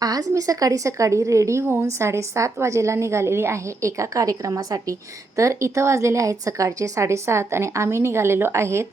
आज मी सकाळी सकाळी रेडी होऊन साडेसात वाजेला निघालेली आहे एका कार्यक्रमासाठी. तर इथं वाजलेले आहेत सकाळचे साडेसात आणि आम्ही निघालेलो आहेत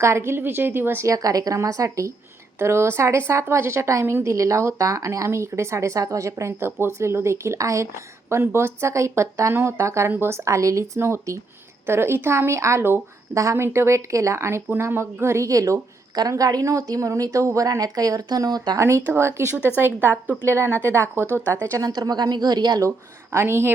कारगिल विजय दिवस या कार्यक्रमासाठी. तर साडेसात वाजेचा टायमिंग दिलेला होता आणि आम्ही इकडे साडेसात वाजेपर्यंत पोचलेलो देखील आहेत. पण बसचा काही पत्ता नव्हता कारण बस आलेलीच नव्हती. तर इथं आम्ही आलो दहा मिनटं वेट केला आणि पुन्हा मग घरी गेलो. कारण गाडी नव्हती म्हणून इथं उभं राहण्यात काही अर्थ नव्हता. आणि इथं किशू त्याचा एक दात तुटलेला आहे ना ते दाखवत होता. त्याच्यानंतर मग आम्ही घरी आलो. आणि हे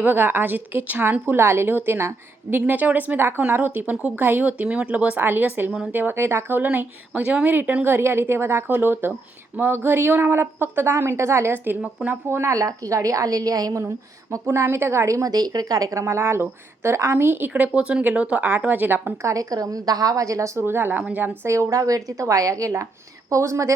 बघा आज इतके छान फुलं आलेले होते ना. निघण्याच्या वेळेस मी दाखवणार होती पण खूप घाई होती. मी म्हटलं बस आली असेल. म्हणून तेव्हा काही दाखवलं नाही. मग जेव्हा मी रिटर्न घरी आली तेव्हा दाखवलं होतं. मग घरी येऊन आम्हाला फक्त दहा मिनटं झाले असतील. मग पुन्हा फोन आला की गाडी आलेली आहे म्हणून. मग पुन्हा आम्ही त्या गाडीमध्ये इकडे कार्यक्रमाला आलो. तर आम्ही इकडे पोचून गेलो होतो आठ वाजेला पण कार्यक्रम दहा वाजेला सुरू झाला. म्हणजे आमचा एवढा वेळ तिथं वाया गेला. फौजमध्ये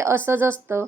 असंच असतं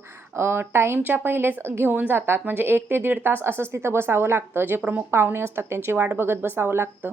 टाईमच्या पहिलेच घेऊन जातात. म्हणजे एक ते दीड तास असंच तिथं बसावं लागतं. जे प्रमुख पाहुणे असतात त्यांची वाट बघत बसावं लागतं.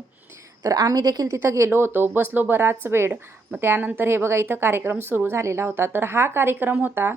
तर आम्ही देखील तिथं गेलो होतो बसलो बराच वेळ. मग त्यानंतर हे बघा इथं कार्यक्रम सुरू झालेला होता. तर हा कार्यक्रम होता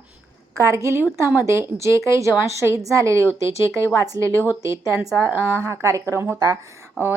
कारगिल युद्धामध्ये जे काही जवान शहीद झालेले होते जे काही वाचलेले होते त्यांचा हा कार्यक्रम होता.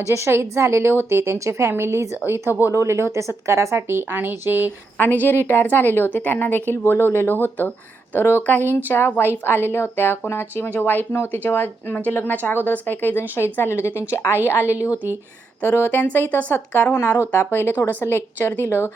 जे शहीद झालेले होते त्यांचे फॅमिलीज इथं बोलवलेले होते सत्कारासाठी आणि जे आणि जे रिटायर झालेले होते त्यांना देखील बोलवलेलं होतं. तर काहींच्या वाईफ आलेल्या होत्या. कोणाची म्हणजे वाईफ नव्हती. जेव्हा म्हणजे लग्नाच्या अगोदरच काही काही जण शहीद झालेले होते. त्यांची आई आलेली होती. तर त्यांचा इथं सत्कार होणार होता. पहिले थोडंसं लेक्चर दिलं.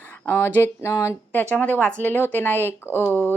जे त्याच्यामध्ये वाचलेले होते ना एक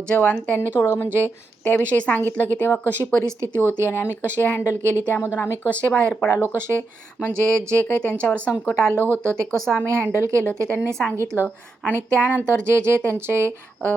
जवान त्यांनी थोडं म्हणजे त्याविषयी सांगितलं की तेव्हा कशी परिस्थिती होती आणि आम्ही कशी हँडल केली त्यामधून आम्ही कसे बाहेर पडालो कसे म्हणजे जे काही त्यांच्यावर संकट आलं होतं ते कसं आम्ही हँडल केलं ते त्यांनी सांगितलं. आणि त्यानंतर जे जे त्यांचे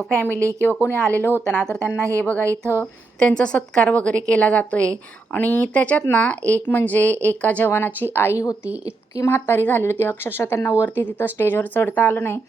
फॅमिली किंवा कोणी आलेलं होतं ना तर त्यांना हे बघा इथं त्यांचा सत्कार वगैरे केला जातो आहे आणि त्याच्यात ना एक म्हणजे एका जवानाची आई होती. इतकी म्हातारी झालेली होती. अक्षरशः त्यांना वरती तिथं स्टेजवर चढता आलं नाही.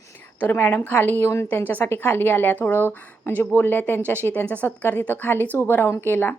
तर मॅडम खाली येऊन त्यांच्यासाठी खाली आल्या. थोडं म्हणजे बोलल्या त्यांच्याशी. त्यांचा सत्कार तिथं खालीच उभं राहून केला.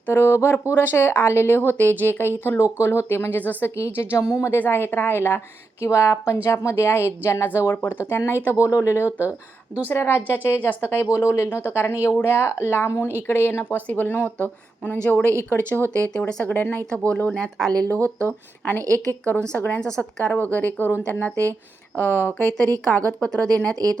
तर भरपूर असे आलेले होते जे काही इथं लोकल होते. म्हणजे जसं की जे जम्मूमध्येच आहेत राहायला किंवा पंजाबमध्ये आहेत ज्यांना जवळ पडतं त्यांना इथं बोलवलेलं होतं. दुसऱ्या राज्याचे जास्त काही बोलवलेलं नव्हतं कारण एवढ्या लांबून इकडे येणं पॉसिबल नव्हतं. म्हणून जेवढे इकडचे होते तेवढे सगळ्यांना इथं बोलवण्यात आलेलं होतं. आणि एक एक करून सगळ्यांचा सत्कार वगैरे करून त्यांना ते काहीतरी कागदपत्र देण्यात येत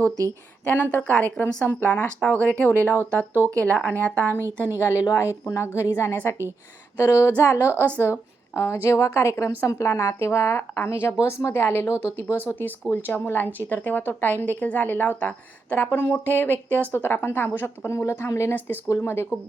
होती. त्यानंतर कार्यक्रम संपला. नाश्ता वगैरे ठेवलेला होता. तो केला आणि आता आम्ही इथं निघालेलो आहेत पुन्हा घरी जाण्यासाठी. तर झालं असं. जेव्हा कार्यक्रम संपला ना तेव्हा आम्ही ज्या बसमध्ये आलेलो होतो ती बस होती स्कूलच्या मुलांची. तर तेव्हा तो टाईम देखील झालेला होता. तर आपण मोठे व्यक्ती असतो तर आपण थांबू शकतो पण मुलं थांबले नसते स्कूलमध्ये. खूप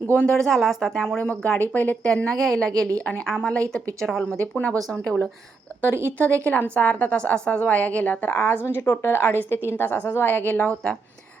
गोंधळ झाला असता. त्यामुळे मग गाडी पहिले त्यांना घ्यायला गेली आणि आम्हाला इथं पिक्चर हॉलमध्ये पुन्हा बसवून ठेवलं. तर इथं देखील आमचा अर्धा तास असाच वाया गेला. तर आज म्हणजे टोटल अडीच ते तीन तास असाच वाया गेला होता.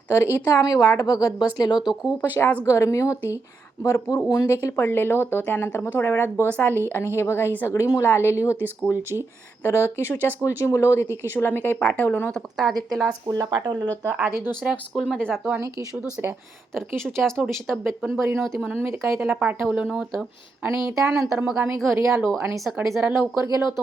तर इथं आम्ही वाट बघत बसलेलो होतो. खूप अशी आज गरमी होती. भरपूर ऊन देखील पडलेलं होतं. त्यानंतर मग थोड्या वेळात बस आली आणि हे बघा ही सगळी मुलं आलेली होती स्कूलची. तर किशूच्या स्कूलची मुलं होती ती. किशूला मी काही पाठवलं नव्हतं. फक्त आदित्यला स्कूलला पाठवलेलं होतं. आधी दुसऱ्या स्कूलमध्ये जातो आणि किशू दुसऱ्या. तर किशूची आज थोडीशी तब्येत पण बरी नव्हती म्हणून मी काही त्याला पाठवलं नव्हतं. आणि त्यानंतर मग आम्ही घरी आलो आणि सकाळी जरा लवकर गेलो होतो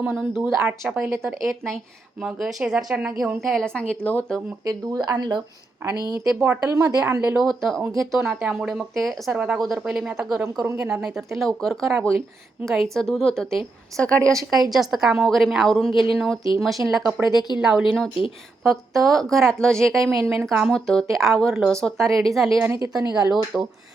म्हणून दूध आठच्या पहिले तर येत नाही. मग शेजारच्यांना घेऊन ठेवायला सांगितलं होतं. मग ते दूध आणलं. आणि ते बॉटलमध्ये आणलेलं होतं. घेतो ना त्यामुळे मग ते सर्वात अगोदर पहिले मी आता गरम करून घेणार नाही तर ते लवकर खराब होईल. गाईचं दूध होतं ते. सकाळी अशी काहीच जास्त कामं वगैरे मी आवरून गेली नव्हती. मशीनला कपडे देखील लावली नव्हती. फक्त घरातलं जे काही मेन मेन काम होतं ते आवरलं स्वतः रेडी झाली आणि तिथं निघालो होतो.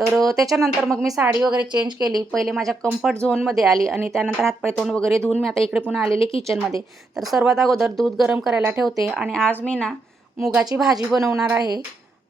तर त्याच्यानंतर मग मी साडी वगैरे चेंज केली. पहिले माझ्या कम्फर्ट झोनमध्ये आली आणि त्यानंतर हातपाय तोंड वगैरे धुवून मी आता इकडे पुन्हा आलेले किचनमध्ये तर सर्वात अगोदर दूध गरम करायला ठेवते आणि आज मी ना मुगाची भाजी बनवणार आहे.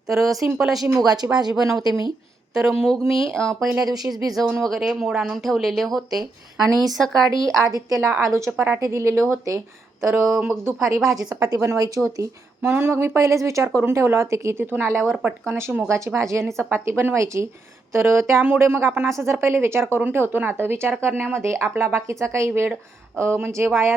तर सिंपल अशी मुगाची भाजी बनवते मी. तर मूग मी पहिल्या दिवशीच भिजवून वगैरे मोड आणून ठेवलेले होते. आणि सकाळी आदित्यला आलूचे पराठे दिलेले होते. तर मग दुपारी भाजी चपाती बनवायची होती. म्हणून मग मी पहिलेच विचार करून ठेवला होते की तिथून आल्यावर पटकन अशी मुगाची भाजी आणि चपाती बनवायची. तर त्यामुळे मग आपण असं जर पहिले विचार करून ठेवतो ना तर विचार करण्यामध्ये आपला बाकीचा काही वेळ म्हणजे वाया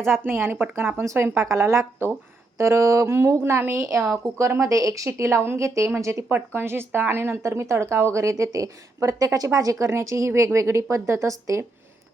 जात नाही आणि पटकन आपण स्वयंपाकाला लागतो. तर मूग ना मी कुकरमध्ये एक शिटी लावून घेते. म्हणजे ती पटकन शिजतं आणि नंतर मी तडका वगैरे देते. प्रत्येकाची भाजी करण्याची ही वेगवेगळी पद्धत असते.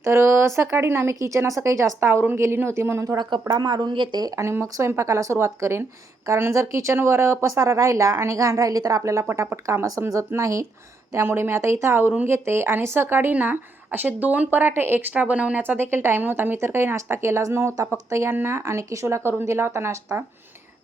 तर सकाळी ना मी किचन असं काही जास्त आवरून गेली नव्हती. म्हणून थोडा कपडा मारून घेते आणि मग स्वयंपाकाला सुरुवात करेन. कारण जर किचनवर पसारा राहिला आणि घाण राहिली तर आपल्याला पटापट कामं समजत नाहीत. त्यामुळे मी आता इथं आवरून घेते. आणि सकाळी ना असे दोन पराठे एक्स्ट्रा बनवण्याचा देखील टाईम नव्हता. मी तर काही नाश्ता केलाच नव्हता. फक्त यांना आणि किशूला करून दिला होता नाश्ता.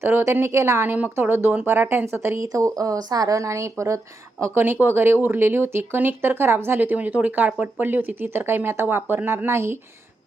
तर त्यांनी केला आणि मग थोडं दोन पराठ्यांचं तरी इथं सारण आणि परत कणिक वगैरे उरलेली होती. कणिक तर खराब झाली होती म्हणजे थोडी काळपट पडली होती. ती तर काही मी आता वापरणार नाही.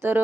तर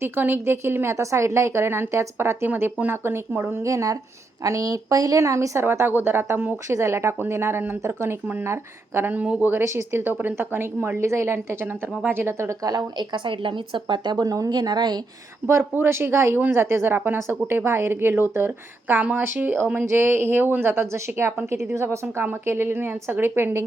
ती कणिक देखील मी आता साईडला हे करेन आणि त्याच परातीमध्ये पुन्हा कणिक मळून घेणार. आणि पहिले ना आम्ही सर्वात अगोदर आता मूग शिजायला टाकून देणार आणि नंतर कणिक म्हणणार. कारण मूग वगैरे शिजतील तोपर्यंत कणिक मळली जाईल आणि त्याच्यानंतर मग भाजीला तडका लावून एका साईडला मी चपात्या बनवून घेणार आहे. भरपूर अशी घाई होऊन जाते जर आपण असं कुठे बाहेर गेलो तर. कामं अशी म्हणजे हे होऊन जातात जसे की आपण किती दिवसापासून कामं केलेली नाही आणि सगळी पेंडिंग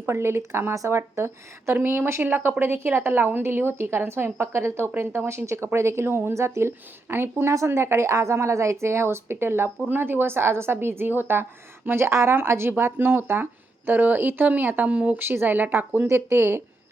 पडलेलीत कामं असं वाटतं. तर मी मशीनला कपडे देखील आता लावून दिली होती कारण स्वयंपाक करेल तोपर्यंत मशीनचे कपडे देखील होऊन जातील. आणि पुन्हा संध्याकाळी आज आम्हाला जायचं आहे हॉस्पिटलला. पूर्ण दिवस आज थोडासा बिझी होता. म्हणजे आराम अजिबात नव्हता. तर इथं मी आता मूग शिजायला टाकून देते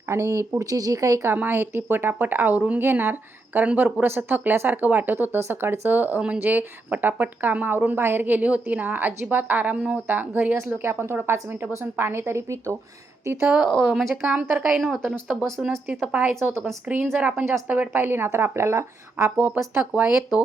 आणि पुढची जी काही कामं आहेत ती पटापट आवरून घेणार. कारण भरपूर असं थकल्यासारखं वाटत होतं. सकाळचं म्हणजे पटापट कामं आवरून बाहेर गेली होती ना अजिबात आराम नव्हता. घरी असलो की आपण थोडं पाच मिनटं बसून पाणी तरी पितो. तिथं म्हणजे काम तर काही नव्हतं. नुसतं बसूनच तिथं पाहायचं होतं. पण स्क्रीन जर आपण जास्त वेळ पाहिली ना तर आपल्याला आपोआपच थकवा येतो.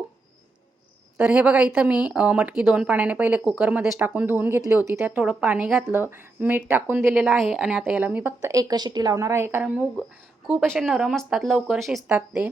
तर हे बघा इथं मी मटकी दोन पाण्याने पहिले कुकरमध्येच टाकून धुवून घेतली होती. त्यात थोडं पाणी घातलं मीठ टाकून दिलेलं आहे आणि आता याला मी फक्त एकच शिट्टी लावणार आहे कारण मूग खूप असे नरम असतात लवकर शिजतात ते.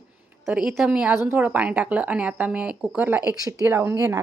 तर इथं मी अजून थोडं पाणी टाकलं आणि आता मी कुकरला एक शिट्टी लावून घेणार.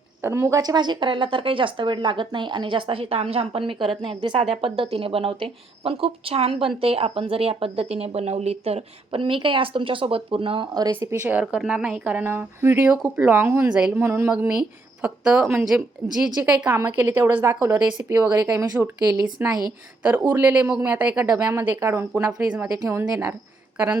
तर मुगाची भाजी करायला तर काही जास्त वेळ लागत नाही आणि जास्त अशी तामझाम पण मी करत नाही. अगदी साध्या पद्धतीने बनवते. पण खूप छान बनते आपण जर या पद्धतीने बनवली तर. पण मी काही आज तुमच्यासोबत पूर्ण रेसिपी शेअर करणार नाही कारण व्हिडिओ खूप लॉंग होऊन जाईल. म्हणून मग मी फक्त म्हणजे जी जी काही कामं केली तेवढंच दाखवलं. रेसिपी वगैरे काही मी शूट केलीच नाही. तर उरलेले मग मी आता एका डब्यामध्ये काढून पुन्हा फ्रीजमध्ये ठेवून देणार. कारण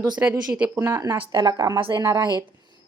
दुसऱ्या दिवशी ते पुन्हा नाश्त्याला कामास येणार आहेत.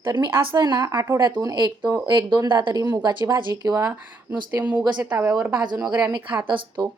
तर मी असं आहे ना आठवड्यातून एक तो एक दोनदा तरी मुगाची भाजी किंवा नुसते मूग असे तव्यावर भाजून वगैरे आम्ही खात असतो.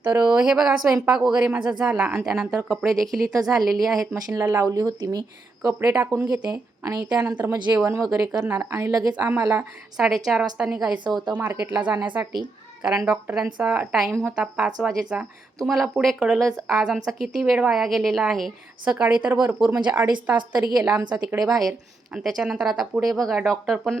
तर हे बघा स्वयंपाक वगैरे माझा झाला आणि त्यानंतर कपडे देखील इथं झालेली आहेत. मशीनला लावली होती मी. कपडे टाकून घेते आणि त्यानंतर मग जेवण वगैरे करणार. आणि लगेच आम्हाला साडेचार वाजता निघायचं होतं मार्केटला जाण्यासाठी. कारण डॉक्टरांचा टाईम होता पाच वाजेचा. तुम्हाला पुढे कळलंच आज आमचा किती वेळ वाया गेलेला आहे. सकाळी तर भरपूर म्हणजे अडीच तास तरी गेला आमचा तिकडे बाहेर. आणि त्याच्यानंतर आता पुढे बघा डॉक्टर पण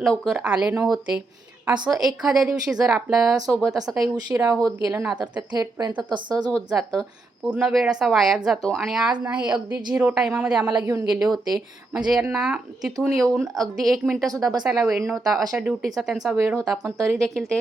लवकर आले नव्हते. असं एखाद्या दिवशी जर आपल्यासोबत असं काही उशिरा होत गेलं ना तर ते थेटपर्यंत तसंच होत जातं. पूर्ण वेळ असा वायात जातो. आणि आज ना हे अगदी झिरो टायमामध्ये आम्हाला घेऊन गेले होते. म्हणजे यांना तिथून येऊन अगदी एक मिनटंसुद्धा बसायला वेळ नव्हता. अशा ड्युटीचा त्यांचा वेळ होता. पण तरी देखील ते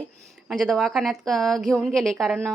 म्हणजे दवाखान्यात घेऊन गेले. कारण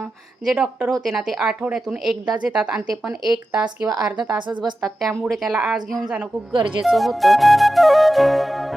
जे डॉक्टर होते ना ते आठवड्यातून एकदाच येतात आणि ते पण एक तास किंवा अर्धा तासच बसतात. त्यामुळे त्याला आज घेऊन जाणं खूप गरजेचं होतं.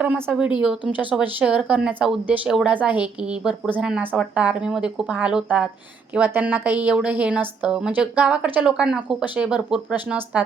कार्यक्रमाचा व्हिडिओ तुमच्यासोबत शेअर करण्याचा उद्देश एवढाच आहे की भरपूर जणांना असं वाटतं आर्मीमध्ये खूप हाल होतात. किंवा त्यांना काही एवढं हे नसतं. म्हणजे गावाकडच्या लोकांना खूप असे भरपूर प्रश्न असतात.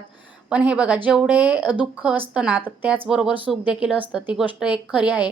पण हे बघा जेवढे दुःख असतं ना तर त्याचबरोबर सुख देखील असतं. ती गोष्ट एक खरी आहे.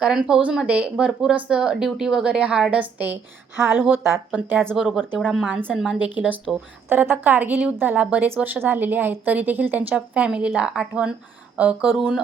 कारण फौजमध्ये भरपूर असं ड्युटी वगैरे हार्ड असते. हाल होतात पण त्याचबरोबर तेवढा मान सन्मान देखील असतो. तर आता कारगिल युद्धाला बरेच वर्ष झालेले आहेत तरी देखील त्यांच्या फॅमिलीला आठवण करून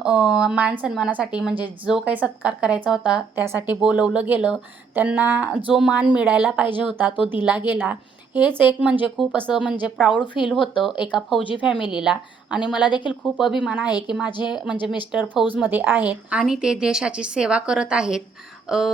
मान सन्मानासाठी म्हणजे जो काही सत्कार करायचा होता त्यासाठी बोलवलं गेलं. त्यांना जो मान मिळायला पाहिजे होता तो दिला गेला. हेच एक म्हणजे खूप असं म्हणजे प्राऊड फील होतं एका फौजी फॅमिलीला आणि मला देखील खूप अभिमान आहे की माझे म्हणजे मिस्टर फौजमध्ये आहेत. आणि ते देशाची सेवा करत आहेत.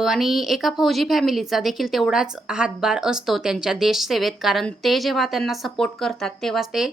आणि एका फौजी फॅमिलीचा देखील तेवढाच हातभार असतो त्यांच्या देशसेवेत कारण ते जेव्हा त्यांना सपोर्ट करतात तेव्हाच ते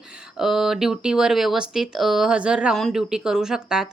ड्युटीवर व्यवस्थित हजर राहून ड्युटी करू शकतात.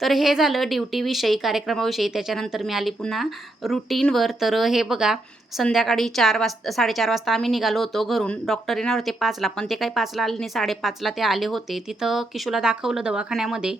तर हे झालं ड्युटीविषयी कार्यक्रमाविषयी. त्याच्यानंतर मी आली पुन्हा रुटीनवर तर हे बघा संध्याकाळी चार वाजता साडेचार वाजता आम्ही निघालो होतो घरून. डॉक्टर येणार होते पाचला पण ते काही पाचला आले नाही. साडेपाचला ते आले होते. तिथं किशूला दाखवलं दवाखान्यामध्ये.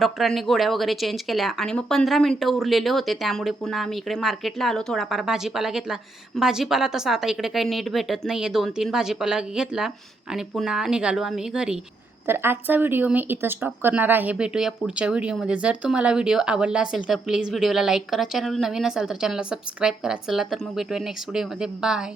डॉक्टरांनी गोळ्या वगैरे चेंज केल्या आणि मग पंधरा मिनटं उरलेले होते. त्यामुळे पुन्हा आम्ही इकडे मार्केटला आलो. थोडाफार भाजीपाला घेतला. भाजीपाला तसा आता इकडे काही नीट भेटत नाही आहे दोन तीन भाजीपाला घेतला आणि पुन्हा निघालो आम्ही घरी. तर आजचा व्हिडिओ मी इथं स्टॉप करणार आहे. भेटूया पुढच्या व्हिडिओमध्ये जर तुम्हाला व्हिडिओ आवडला असेल तर प्लीज व्हिडिओला लाईक करा. चॅनल नवीन असाल तर चॅनलला सबस्क्राईब करा. चला तर मग भेटूया नेक्स्ट व्हिडिओमध्ये बाय